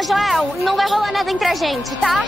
Ô, Joel, não vai rolar nada entre a gente, tá?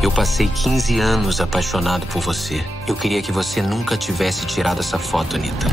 Eu passei 15 anos apaixonado por você. Eu queria que você nunca tivesse tirado essa foto, Anitta.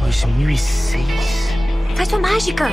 2006. Faz uma mágica.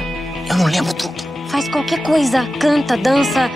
Eu não lembro tudo. Faz qualquer coisa. Canta, dança.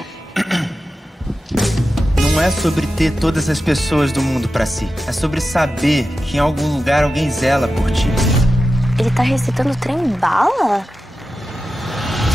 Não é sobre ter todas as pessoas do mundo pra si. É sobre saber que em algum lugar alguém zela por ti. Ele tá recitando trem bala?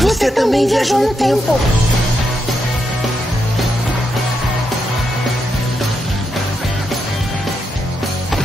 Você também viajou no tempo.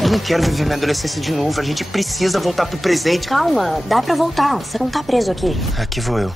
Eu não quero viver minha adolescência de novo. A gente precisa voltar pro presente. Calma, dá pra voltar. Você não tá preso aqui. Aqui vou eu.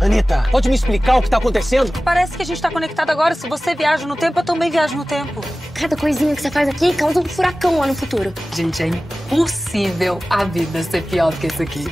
Anitta, pode me explicar o que tá acontecendo? Parece que a gente tá conectado agora. Se você viaja no tempo, eu também viajo no tempo. Cada coisinha que você faz aqui causa um furacão lá no futuro. Gente, é impossível a vida ser pior do que isso aqui.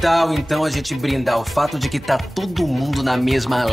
Tal então a gente brindar o fato de que tá todo mundo na mesma.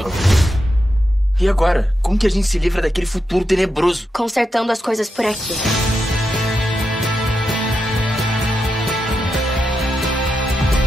E agora? Como que a gente se livra daquele futuro tenebroso? Consertando as coisas por aqui.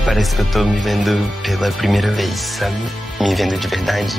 Parece que eu tô me vendo pela primeira vez, sabe? Me vendo de verdade.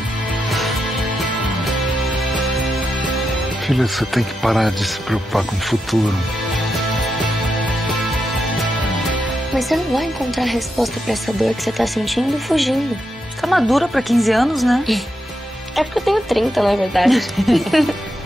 Filha, você tem que parar de se preocupar com o futuro. Mas você não vai encontrar a resposta pra essa dor que você tá sentindo fugindo. Tá madura pra 15 anos, né? É porque eu tenho 30, na verdade.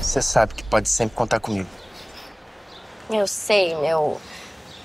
Você sabe que pode sempre contar comigo. eu sei, meu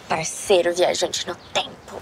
parceiro viajante no tempo.